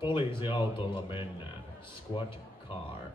poliisiautolla mennään. Squad car.